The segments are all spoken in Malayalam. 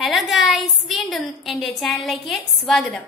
ഹലോ ഗായ്സ് വീണ്ടും എന്റെ ചാനലിലേക്ക് സ്വാഗതം.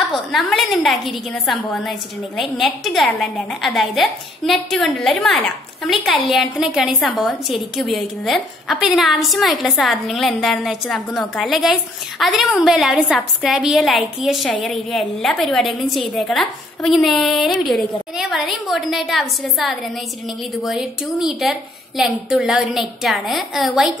അപ്പോൾ നമ്മൾ ഇന്ന് ഉണ്ടാക്കിയിരിക്കുന്ന സംഭവം എന്ന് വെച്ചിട്ടുണ്ടെങ്കിൽ നെറ്റ് ഗാർലൻഡ് ആണ്. അതായത് നെറ്റ് കൊണ്ടുള്ള ഒരു മാല. നമ്മൾ ഈ കല്യാണത്തിനൊക്കെയാണ് ഈ സംഭവം ശരിക്കും ഉപയോഗിക്കുന്നത്. അപ്പോൾ ഇതിന് ആവശ്യമായിട്ടുള്ള സാധനങ്ങൾ എന്താണെന്ന് വെച്ചാൽ നമുക്ക് നോക്കാം അല്ലേ ഗൈസ് അതിനു മുമ്പ് എല്ലാവരും സബ്സ്ക്രൈബ് ചെയ്യുക ലൈക്ക് ചെയ്യുക ഷെയർ ചെയ്യുക എല്ലാ പരിപാടികളും ചെയ്തേക്കണം. അപ്പോൾ ഇനി നേരെ വീഡിയോയിലേക്ക് വളരെ ഇമ്പോർട്ടന്റ് ആയിട്ട് ആവശ്യമുള്ള സാധനം എന്ന് വെച്ചിട്ടുണ്ടെങ്കിൽ ഇതുപോലെ ടു മീറ്റർ ലെങ്ത് ഉള്ള ഒരു നെറ്റ് ആണ്. വൈറ്റ്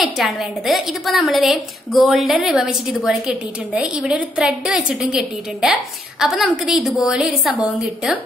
നെറ്റ് ആണ് വേണ്ടത്. ഇതിപ്പോ നമ്മളിത് ഗോൾഡൻ റിബൺ വെച്ചിട്ട് ഇതുപോലെ കെട്ടിയിട്ടുണ്ട്. ഇവിടെ ഒരു ത്രെഡ് വെച്ചിട്ടും കെട്ടിയിട്ടുണ്ട്. അപ്പൊ നമുക്കിത് ഇതുപോലെ ഒരു സംഭവം കിട്ടും.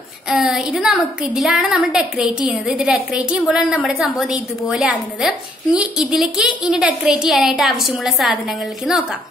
ഇത് നമുക്ക് ഇതിലാണ് നമ്മൾ ഡെക്കറേറ്റ് ചെയ്യുന്നത്. ഇത് ഡെക്കറേറ്റ് ചെയ്യുമ്പോഴാണ് നമ്മുടെ സംഭവം ഇതുപോലെ ആകുന്നത്. ഇനി ഇതിലേക്ക് ഇനി ഡെക്കറേറ്റ് ചെയ്യാനായിട്ട് ആവശ്യമുള്ള സാധനങ്ങളിലേക്ക് നോക്കാം.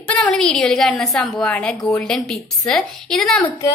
ഇപ്പൊ നമ്മൾ വീഡിയോയിൽ കാണുന്ന സംഭവമാണ് ഗോൾഡൻ പിപ്സ് ഇത് നമുക്ക്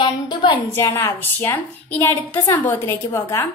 രണ്ട് പഞ്ചാണ് ആവശ്യം. ഇനി അടുത്ത സംഭവത്തിലേക്ക് പോകാം.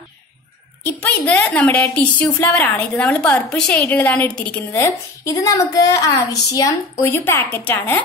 ഇപ്പൊ ഇത് നമ്മുടെ ടിഷ്യൂ ഫ്ലവർ ആണ്. ഇത് നമ്മൾ പർപ്പിൾ ഷെയ്ഡുള്ളതാണ് എടുത്തിരിക്കുന്നത്. ഇത് നമുക്ക് ആവശ്യം ഒരു പാക്കറ്റ് ആണ്.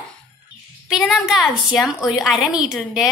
പിന്നെ നമുക്ക് ആവശ്യം ഒരു അര മീറ്ററിന്റെ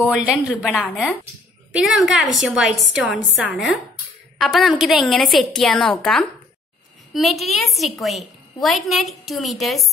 ഗോൾഡൻ റിബൺ ആണ്. പിന്നെ നമുക്ക് ആവശ്യം വൈറ്റ് സ്റ്റോൺസ് ആണ്. അപ്പൊ നമുക്കിത് എങ്ങനെ സെറ്റ് ചെയ്യാൻ നോക്കാം? Materials required white net two meters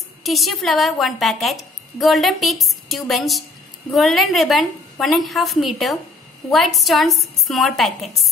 one packet golden pips two bunch golden ribbon one and half meter white stones small packets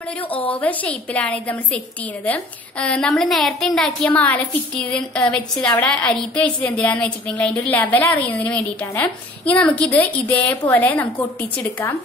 നമ്മളൊരു ഓവർ ഷേപ്പിലാണ് ഇത് നമ്മൾ സെറ്റ് ചെയ്യുന്നത്. നമ്മൾ നേരത്തെ ഉണ്ടാക്കിയ മാല ഫിറ്റ് ചെയ്ത് വെച്ചത് അവിടെ അരിയിട്ട് വെച്ചത് എന്തിനാന്ന് വെച്ചിട്ടുണ്ടെങ്കിൽ അതിന്റെ ഒരു ലെവൽ അറിയുന്നതിന് വേണ്ടിയിട്ടാണ്. ഇനി നമുക്കിത് ഇതേപോലെ നമുക്ക് ഒട്ടിച്ചെടുക്കാം.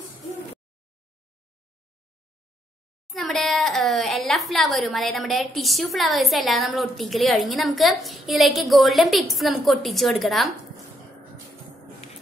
എല്ലാ ഫ്ലവറും അതായത് നമ്മുടെ ടിഷ്യൂ ഫ്ലവേഴ്സ് എല്ലാം നമ്മൾ ഒട്ടിക്കൽ കഴിഞ്ഞ് നമുക്ക് ഇതിലേക്ക് ഗോൾഡൻ പിപ്സ് നമുക്ക് ഒട്ടിച്ചു കൊടുക്കണം.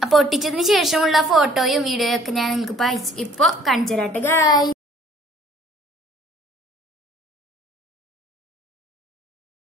അപ്പൊ ഒട്ടിച്ചതിന് ശേഷമുള്ള ഫോട്ടോയും വീഡിയോയും ഒക്കെ ഞാൻ നിങ്ങൾക്ക് ഇപ്പൊ കാണിച്ചു ഗായ്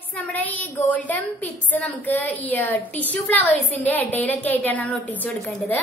നമ്മുടെ ഈ ഗോൾഡൻ പിപ്സ് നമുക്ക് ഈ ടിഷ്യൂ ഫ്ലവേഴ്സിന്റെ ഇടയിലൊക്കെ ആയിട്ടാണ് നമ്മൾ ഒട്ടിച്ചു കൊടുക്കേണ്ടത്.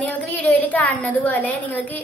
നിങ്ങൾക്ക് വീഡിയോയിൽ കാണുന്നത് പോലെ നിങ്ങൾക്ക്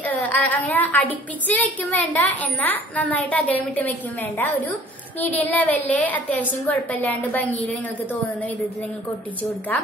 അങ്ങനെ അടുപ്പിച്ച് വെക്കും വേണ്ട എന്നാ നന്നായിട്ട് അകലം വിട്ട് വെക്കും വേണ്ട. ഒരു മീഡിയം ലെവലിൽ അത്യാവശ്യം കുഴപ്പമില്ലാണ്ട് ഭംഗിയിൽ നിങ്ങൾക്ക് തോന്നുന്ന വിധത്തിൽ നിങ്ങൾക്ക് ഒട്ടിച്ചു കൊടുക്കാം.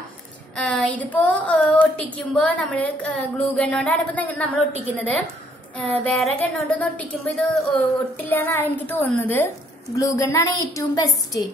ഇതിപ്പോ ഒട്ടിക്കുമ്പോൾ ഒട്ടിക്കുമ്പോ നമ്മൾ ഗ്ലൂ ഗണ്ണോണ്ടാണ് ഇപ്പൊ നമ്മൾ ഒട്ടിക്കുന്നത്. വേറെ ഗണ്ണോണ്ടൊന്നും ഒട്ടിക്കുമ്പോ ഇത് ഒട്ടില്ല എന്നാണ് എനിക്ക് തോന്നുന്നത്. ഗ്ലൂ ഗണ്ണാണ് ഏറ്റവും ബെസ്റ്റ്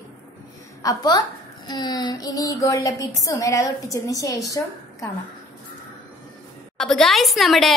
അപ്പൊ ഇനി ഗോൾഡ് പിക്സും എല്ലാതും ഒട്ടിച്ചതിന് ശേഷം കാണാം. അപ്പൊ ഗായ്സ് നമ്മുടെ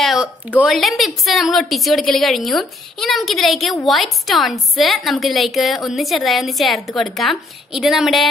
ഗോൾഡൻ പിപ്സ് നമ്മൾ ഒട്ടിച്ചു കൊടുക്കൽ കഴിഞ്ഞു. ഇനി നമുക്കിതിലേക്ക് വൈറ്റ് സ്റ്റോൺസ് നമുക്കിതിലേക്ക് ഒന്ന് ചെറുതായി ഒന്ന് ചേർത്ത് കൊടുക്കാം. ഇത് നമ്മുടെ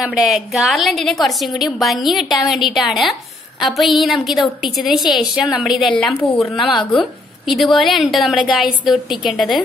നമ്മുടെ ഗാർലൻഡിനെ കുറച്ചും കൂടി ഭംഗി കിട്ടാൻ വേണ്ടിയിട്ടാണ്. അപ്പൊ ഇനി നമുക്കിത് ഒട്ടിച്ചതിന് ശേഷം നമ്മുടെ ഇതെല്ലാം പൂർണമാകും. ഇതുപോലെയാണ് കേട്ടോ നമ്മുടെ ഗായ്സ് ഇത് ഒട്ടിക്കേണ്ടത്.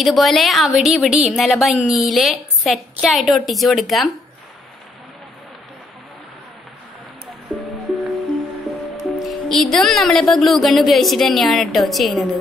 ഇതുപോലെ അവിടെ ഇവിടെയും നല്ല ഭംഗിയിൽ സെറ്റായിട്ട് ഒട്ടിച്ചു കൊടുക്കാം. ഇതും നമ്മളിപ്പോ ഗ്ലൂ ഗൺ ഉപയോഗിച്ചിട്ട് തന്നെയാണ് കേട്ടോ ചെയ്യുന്നത്.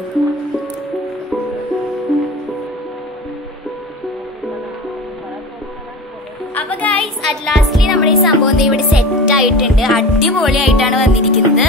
അപ്പൊ ഗൈസ് അറ്റ് ലാസ്റ്റ്ലി നമ്മുടെ ഈ സംഭവം ഇവിടെ സെറ്റ് ആയിട്ടുണ്ട്. അടിപൊളിയായിട്ടാണ് വന്നിരിക്കുന്നത്.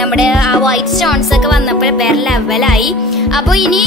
നമ്മുടെ ആ വൈറ്റ് സ്റ്റോൺസ് ഒക്കെ വന്നപ്പോൾ വേറെ ലെവലായി അപ്പോൾ ഇനി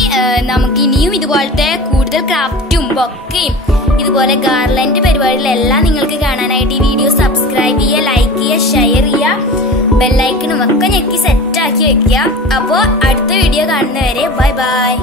നമുക്ക് ഇനിയും ഇതുപോലത്തെ കൂടുതൽ ക്രാഫ്റ്റും ബൊക്കയും ഇതുപോലെ ഗാർലൻഡ് പരിപാടികളെല്ലാം നിങ്ങൾക്ക് കാണാനായിട്ട് ഈ വീഡിയോ സബ്സ്ക്രൈബ് ചെയ്യുക ലൈക്ക് ചെയ്യുക ഷെയർ ചെയ്യുക ബെല്ലൈക്കണും ഒക്കെ ഞെക്കി സെറ്റാക്കി വെക്കുക. അപ്പോൾ അടുത്ത വീഡിയോ കാണുന്നവരെ ബൈ ബൈ